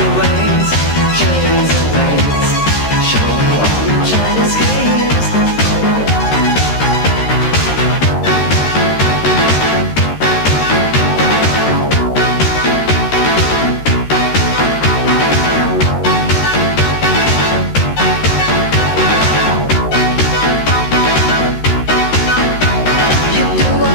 Fire